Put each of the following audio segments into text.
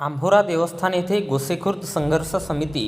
आंभोरा देवस्थान येथे गोसेखुर्द संघर्ष समिती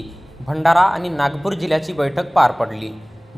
भंडारा आणि नागपूर जिल्ह्याची बैठक पार पडली.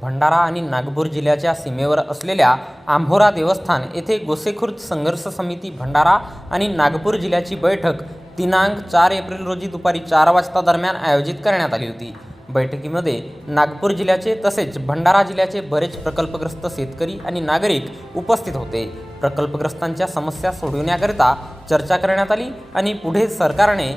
भंडारा आणि नागपूर जिल्ह्याच्या सीमेवर असलेल्या आंभोरा देवस्थान येथे गोसेखुर्द संघर्ष समिती भंडारा आणि नागपूर जिल्ह्याची बैठक दिनांक चार एप्रिल रोजी दुपारी चार वाजता दरम्यान आयोजित करण्यात आली होती. बैठकीमध्ये नागपूर जिल्ह्याचे तसेच भंडारा जिल्ह्याचे बरेच प्रकल्पग्रस्त शेतकरी आणि नागरिक उपस्थित होते. प्रकल्पग्रस्तांच्या समस्या सोडविण्याकरिता चर्चा करण्यात आली आणि पुढे सरकारने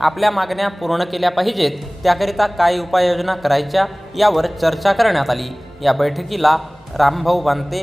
आपल्या मागण्या पूर्ण केल्या पाहिजेत त्याकरिता काय उपाययोजना करायच्या यावर चर्चा करण्यात आली. या बैठकीला रामभाऊ बांते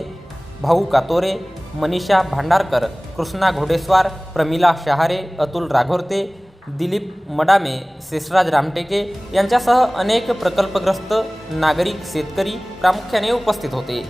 भाऊ कातोरे मनीषा भांडारकर कृष्णा घोडेस्वार प्रमिला शहारे अतुल राघोरते दिलीप मडामे शेषराज रामटेके यांच्यासह अनेक प्रकल्पग्रस्त नागरिक शेतकरी प्रामुख्याने उपस्थित होते.